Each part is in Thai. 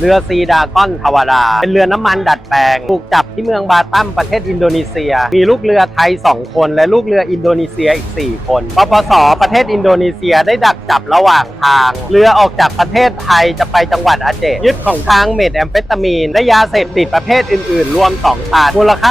เรือซีดาก้อนทวารา เป็นเรือน้ำมันดัดแปลง ถูกจับที่เมืองบาตัมประเทศอินโดนีเซีย มีลูกเรือไทย 2 คน และลูกเรืออินโดนีเซียอีก 4 คน ปปส ประเทศอินโดนีเซียได้ดักจับระหว่างทาง เรือออกจากประเทศไทยจะไปจังหวัดอาเจยึดของทางเมทแอมเฟตามีน และยาเสพติดประเภทอื่นๆ รวม 2 ตัน มูลค่า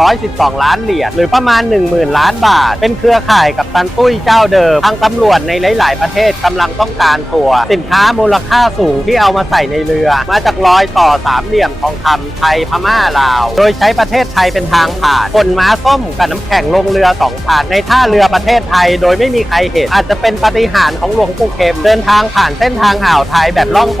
312 ล้านเหรียญ หรือประมาณ 10,000 ล้านบาท เป็นเครือข่ายกับตันตุ้ยเจ้าเดิม ทางตำรวจในหลาย ๆ ประเทศกำลังต้องการตัว สินค้ามูลค่าสูงที่เอามาใส่ในเรือมาจากรอยต่อสามเหลี่ยมทองคำไทยพม่าลาว โดยใช้ประเทศไทยเป็นทางผ่านคนม้าส้มกับน้ำแข็งลงเรือสองผ่านในท่าเรือประเทศไทย โดยไม่มีใครเห็น อาจจะเป็นปฏิหารของหลวงปู่เข็มเดินทางผ่านเส้นทางอ่าวไทยแบบล่องห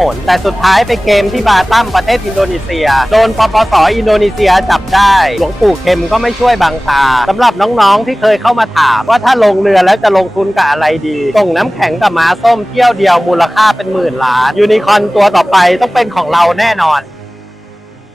นแต่สุดท้ายไปเกมที่บาตัมประเทศอินโดนีเซียโดนปปสอินโดนีเซียจับได้ หลวงปู่เข็มก็ไม่ช่วยบังตาสำหรับน้องๆที่เคยเข้ามาถามว่าถ้าลงเรือแล้วจะลงทุนกับอะไรดีส่งน้ำแข็งกับม้าส้มเที่ยวเดียวมูลค่าเป็นหมื่นล้านยูนิคอนตัวต่อไปต้องเป็นของของเราแน่นอน